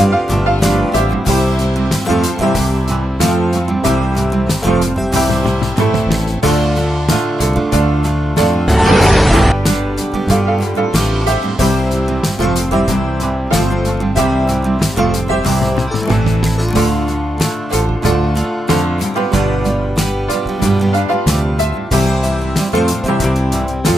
you